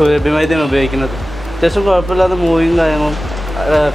സുരഭി മൈദയാണ് ഉപയോഗിക്കുന്നത്. അത്യാവശ്യം കുഴപ്പമില്ലാതെ മൂവിങ് കാര്യങ്ങളും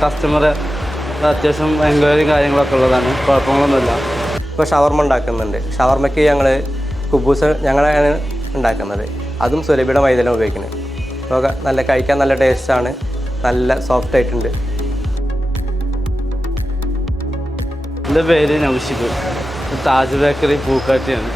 കസ്റ്റമറെ അത്യാവശ്യം എൻക്വയറിയും കാര്യങ്ങളൊക്കെ ഉള്ളതാണ്. കുഴപ്പങ്ങളൊന്നുമില്ല. ഇപ്പോൾ ഷവർമ ഉണ്ടാക്കുന്നുണ്ട്. ഷവർമയ്ക്ക് ഞങ്ങൾ കുബൂസ് ഞങ്ങളാണ് ഉണ്ടാക്കുന്നത്. അതും സുരഭിയുടെ മൈദയിലാണ് ഉപയോഗിക്കുന്നത്. അപ്പോൾ നല്ല കഴിക്കാൻ നല്ല ടേസ്റ്റാണ് നല്ല സോഫ്റ്റ് ആയിട്ടുണ്ട്. എന്റെ പേര് നൗഷിബ്. താജ് ബേക്കറി പൂക്കാട്ടിയാണ്.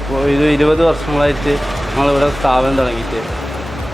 അപ്പോൾ ഇത് ഇരുപത് വർഷങ്ങളായിട്ട് ഞങ്ങളിവിടെ സ്ഥാപനം തുടങ്ങിയിട്ട്.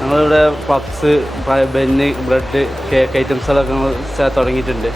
ഞങ്ങളിവിടെ പപ്സ് ബെന്ന് ബ്രെഡ് കേക്ക് ഐറ്റംസുകളൊക്കെ ഞങ്ങൾ തുടങ്ങിയിട്ടുണ്ട്.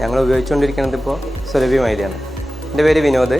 ഞങ്ങൾ ഉപയോഗിച്ചുകൊണ്ടിരിക്കുന്നത് ഇപ്പോൾ സുരഭി മൈലിയാണ്. എന്റെ പേര് വിനോദ്.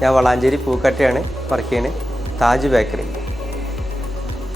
ഞാൻ വളാഞ്ചേരി പൂക്കട്ടയാണ് വർക്ക് ചെയ്യുന്നത് താജ് ബേക്കറി.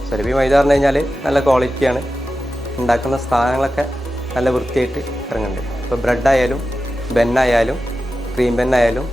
സുരഭി മൈദ പറഞ്ഞു കഴിഞ്ഞാൽ നല്ല ക്വാളിറ്റിയാണ് ഉണ്ടാക്കുന്ന സാധനങ്ങളൊക്കെ നല്ല വൃത്തിയായിട്ട് ഇറങ്ങുന്നുണ്ട്. ഇപ്പോൾ ബ്രെഡായാലും ബെന്നായാലും ക്രീം ബെന്നായാലും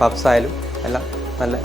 പപ്സ് ആയാലും എല്ലാം നല്ല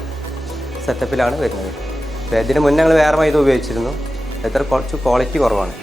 സെറ്റപ്പിലാണ് വരുന്നത്. അപ്പോൾ ഇതിന് മുന്നേ ഞങ്ങൾ വേറെ മൈദ ഉപയോഗിച്ചിരുന്നു. എത്ര കുറച്ച് ക്വാളിറ്റി കുറവാണ്.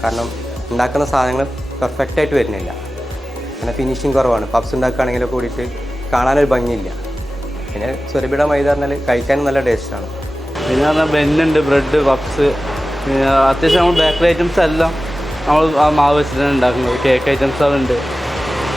കാരണം ഉണ്ടാക്കുന്ന സാധനങ്ങൾ പെർഫെക്റ്റ് ആയിട്ട് വരുന്നില്ല. പിന്നെ ഫിനിഷിങ് കുറവാണ്. പപ്സ് ഉണ്ടാക്കുകയാണെങ്കിലും കൂടിയിട്ട് കാണാനൊരു ഭംഗിയില്ല. പിന്നെ സുരഭിയുടെ മൈദ പറഞ്ഞാൽ കഴിക്കാനും നല്ല ടേസ്റ്റാണ് പിന്നെ പറഞ്ഞാൽ ബെന്നുണ്ട് ബ്രെഡ് പപ്സ് അത്യാവശ്യം നമ്മൾ ബേക്കറി ഐറ്റംസ് എല്ലാം നമ്മൾ ആ മാവ് വെച്ചിട്ടാണ് ഉണ്ടാക്കുന്നത്. കേക്ക് ഐറ്റംസ് ഐറ്റംസുകളുണ്ട്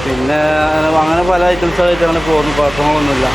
പിന്നെ അങ്ങനെ അങ്ങനെ പല ഐറ്റംസുകളായിട്ട് അങ്ങനെ പോകുന്നു. കുഴപ്പങ്ങളൊന്നുമില്ല.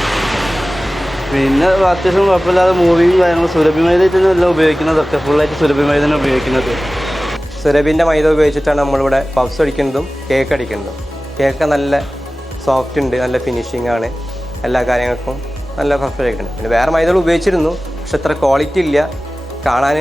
പിന്നെ അത്യാവശ്യം കുഴപ്പമില്ലാതെ മൂവിയും കാര്യങ്ങൾ സുരഭി മൈദായിട്ട് എല്ലാം ഉപയോഗിക്കുന്നതൊക്കെ ഫുള്ളായിട്ട് സുരഭി തന്നെ ഉപയോഗിക്കുന്നത്. സുരഭിന്റെ മൈദ ഉപയോഗിച്ചിട്ടാണ് നമ്മളിവിടെ പഫ്സ് അടിക്കുന്നതും കേക്ക് അടിക്കുന്നതും. കേക്ക് നല്ല സോഫ്റ്റ് ഉണ്ട് നല്ല ഫിനിഷിംഗ് ആണ്. എല്ലാ കാര്യങ്ങൾക്കും നല്ല പെർഫെക്റ്റ് ആയിട്ടുണ്ട് പിന്നെ വേറെ മൈദകൾ ഉപയോഗിച്ചിരുന്നു പക്ഷെ അത്ര ക്വാളിറ്റി ഇല്ല. കാണാൻ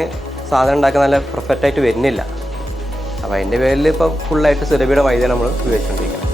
സാധനം ഉണ്ടാക്കാൻ നല്ല പെർഫെക്റ്റ് ആയിട്ട് വരുന്നില്ല. അപ്പോൾ അതിന്റെ പേരിൽ ഇപ്പോൾ ഫുള്ളായിട്ട് സുരഭിയുടെ മൈദ നമ്മൾ ഉപയോഗിച്ചുകൊണ്ടിരിക്കുന്നത്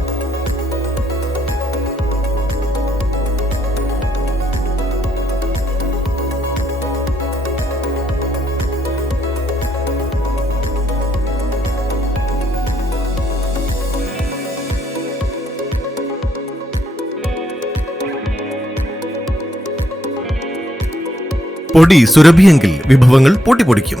പൊടി സുരഭിയെങ്കിൽ വിഭവങ്ങൾ പൊട്ടിപ്പൊടിക്കും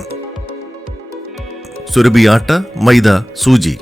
സുരഭി ആട്ട മൈദ സൂചി.